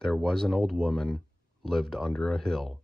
There was an old woman lived under a hill,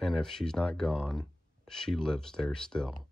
And if she's not gone, she lives there still.